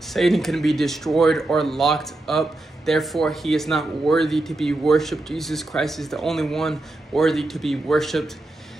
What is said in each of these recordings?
Satan can be destroyed or locked up. Therefore, he is not worthy to be worshipped. Jesus Christ is the only one worthy to be worshipped.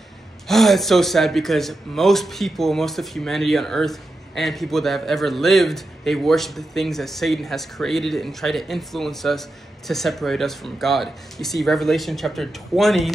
it's so sad because most people, most of humanity on earth, and people that have ever lived, they worship the things that Satan has created and try to influence us to separate us from God. You see, Revelation chapter 20,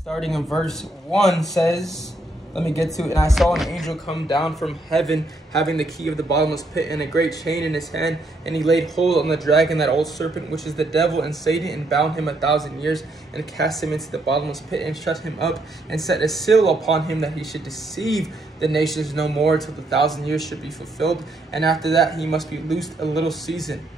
starting in verse 1, says, let me get to it. And I saw an angel come down from heaven, having the key of the bottomless pit and a great chain in his hand. And he laid hold on the dragon, that old serpent, which is the devil and Satan, and bound him a thousand years, and cast him into the bottomless pit, and shut him up, and set a seal upon him that he should deceive the nations no more till the thousand years should be fulfilled. And after that, he must be loosed a little season.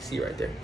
See right there.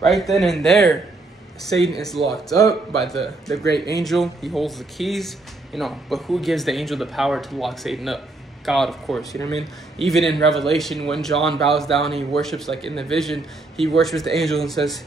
Right then and there, Satan is locked up by the, the great angel. He holds the keys you know, but who gives the angel the power to lock Satan up? God, of course, you know what I mean? Even in Revelation, when John bows down, and he worships, like in the vision, he worships the angel and says,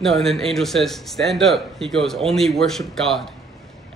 No, and then angel says, Stand up. He goes, Only worship God.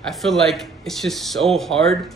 I feel like it's just so hard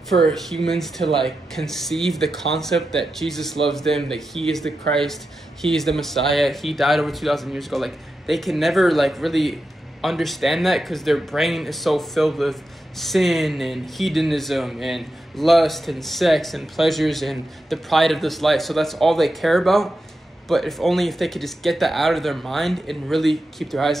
for humans to like conceive the concept that Jesus loves them, that he is the Christ, he is the Messiah, he died over 2,000 years ago. Like, they can never like really understand that because their brain is so filled with sin and hedonism and lust and sex and pleasures and the pride of this life. So that's all they care about. But if only if they could just get that out of their mind and really keep their eyes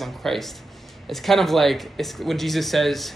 on Christ. It's kind of like it's when Jesus says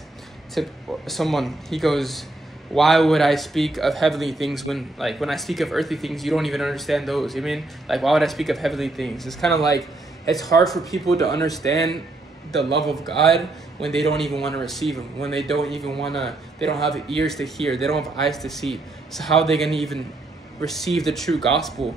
to someone, he goes, why would I speak of heavenly things when like when I speak of earthly things you don't even understand those? You mean like why would I speak of heavenly things? It's kind of like it's hard for people to understand the love of God when they don't even want to receive Him, when they don't even want to, they don't have ears to hear, they don't have eyes to see. So, how are they going to even receive the true gospel?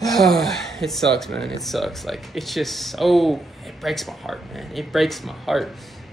it sucks, man. It sucks. Like, it's just so, it breaks my heart, man. It breaks my heart.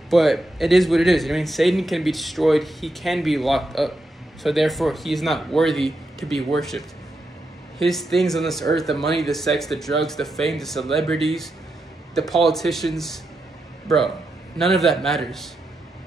But it is what it is. I mean, Satan can be destroyed, he can be locked up. So, therefore, he is not worthy to be worshipped. His things on this earth the money, the sex, the drugs, the fame, the celebrities, the politicians, bro, none of that matters.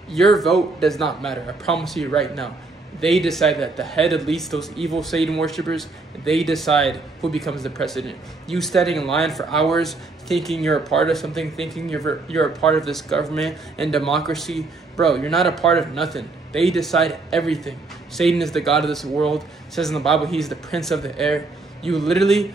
Your vote does not matter. I promise you right now. They decide that the head of least those evil Satan worshippers, they decide who becomes the president. You standing in line for hours, thinking you're a part of something, thinking you're you're a part of this government and democracy, bro, you're not a part of nothing. They decide everything. Satan is the god of this world. It says in the Bible he's the prince of the air. You literally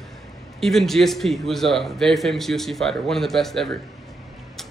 even GSP, who was a very famous UFC fighter, one of the best ever,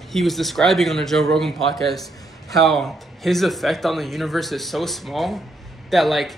he was describing on a Joe Rogan podcast how his effect on the universe is so small that like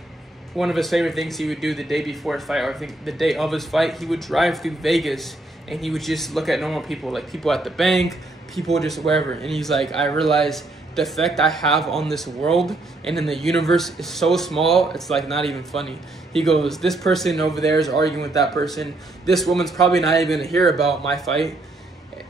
one of his favorite things he would do the day before his fight or I think the day of his fight, he would drive through Vegas and he would just look at normal people, like people at the bank, people just wherever. And he's like, I realize the effect I have on this world and in the universe is so small, it's like not even funny. He goes, This person over there is arguing with that person. This woman's probably not even gonna hear about my fight.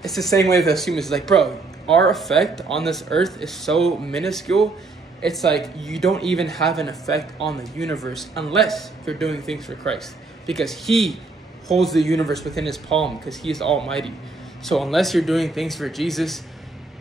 It's the same way with us humans. Like, bro, our effect on this earth is so minuscule. It's like you don't even have an effect on the universe unless you're doing things for Christ. Because He holds the universe within His palm because He is Almighty. So, unless you're doing things for Jesus,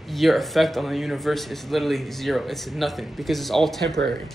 your effect on the universe is literally zero. It's nothing because it's all temporary.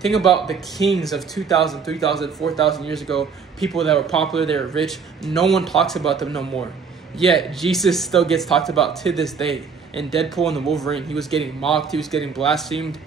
Think about the kings of 2,000, 3,000, 4,000 years ago, people that were popular, they were rich. No one talks about them no more. Yet, Jesus still gets talked about to this day. In Deadpool and the Wolverine, he was getting mocked, he was getting blasphemed.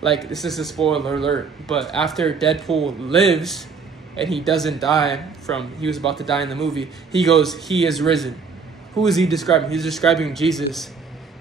Like, this is a spoiler alert, but after Deadpool lives and he doesn't die from, he was about to die in the movie, he goes, He is risen. Who is he describing? He's describing Jesus,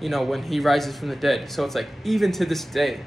you know, when he rises from the dead. So it's like, even to this day,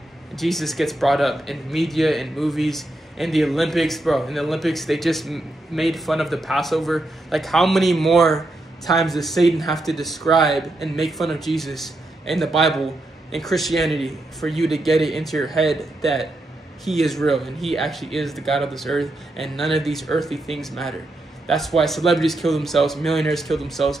Jesus gets brought up in media and movies in the Olympics, bro. In the Olympics, they just made fun of the Passover. Like, how many more times does Satan have to describe and make fun of Jesus in the Bible and Christianity for you to get it into your head that he is real and he actually is the God of this earth and none of these earthly things matter? That's why celebrities kill themselves, millionaires kill themselves,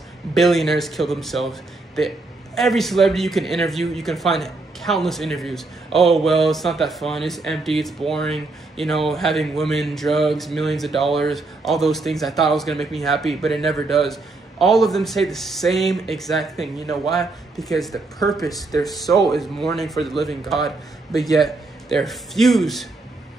billionaires kill themselves. That every celebrity you can interview, you can find countless interviews. Oh, well, it's not that fun. It's empty. It's boring. You know, having women, drugs, millions of dollars, all those things I thought was going to make me happy, but it never does. All of them say the same exact thing. You know why? Because the purpose, their soul is mourning for the living God, but yet they refuse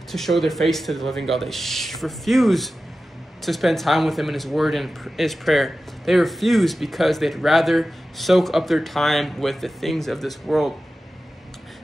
to show their face to the living God. They refuse to spend time with Him in His Word and His prayer. They refuse because they'd rather soak up their time with the things of this world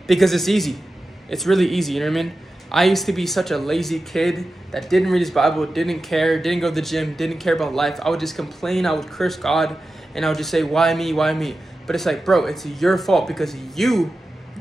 because it's easy. It's really easy, you know what I mean? I used to be such a lazy kid that didn't read his Bible, didn't care, didn't go to the gym, didn't care about life. I would just complain, I would curse God, and I would just say, Why me? Why me? But it's like, bro, it's your fault because you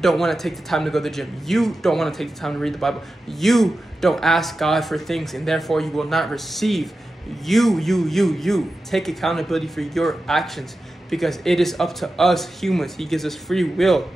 don't want to take the time to go to the gym. You don't want to take the time to read the Bible. You don't ask God for things, and therefore you will not receive. You, you, you, you take accountability for your actions because it is up to us humans. He gives us free will.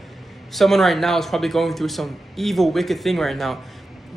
Someone right now is probably going through some evil, wicked thing right now,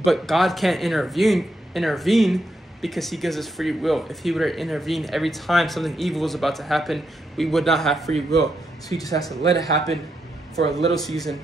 but God can't intervene. Intervene because He gives us free will. If He were to intervene every time something evil was about to happen, we would not have free will. So He just has to let it happen for a little season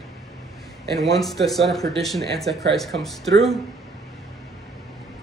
and once the son of perdition, Antichrist, comes through,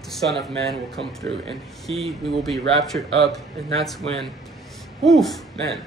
the Son of Man will come through, and he we will be raptured up, and that's when, woof, man.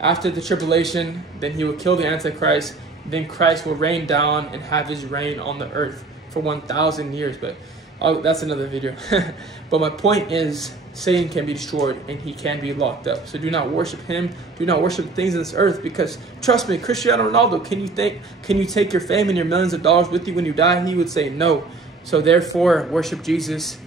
After the tribulation, then he will kill the Antichrist. Then Christ will rain down and have his reign on the earth for one thousand years. But oh, that's another video. but my point is, Satan can be destroyed and he can be locked up. So do not worship him. Do not worship things in this earth because trust me, Cristiano Ronaldo, can you think can you take your fame and your millions of dollars with you when you die? He would say no. So therefore, worship Jesus.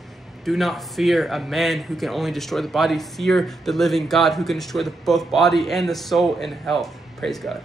Do not fear a man who can only destroy the body. Fear the living God who can destroy the, both body and the soul in hell. Praise God.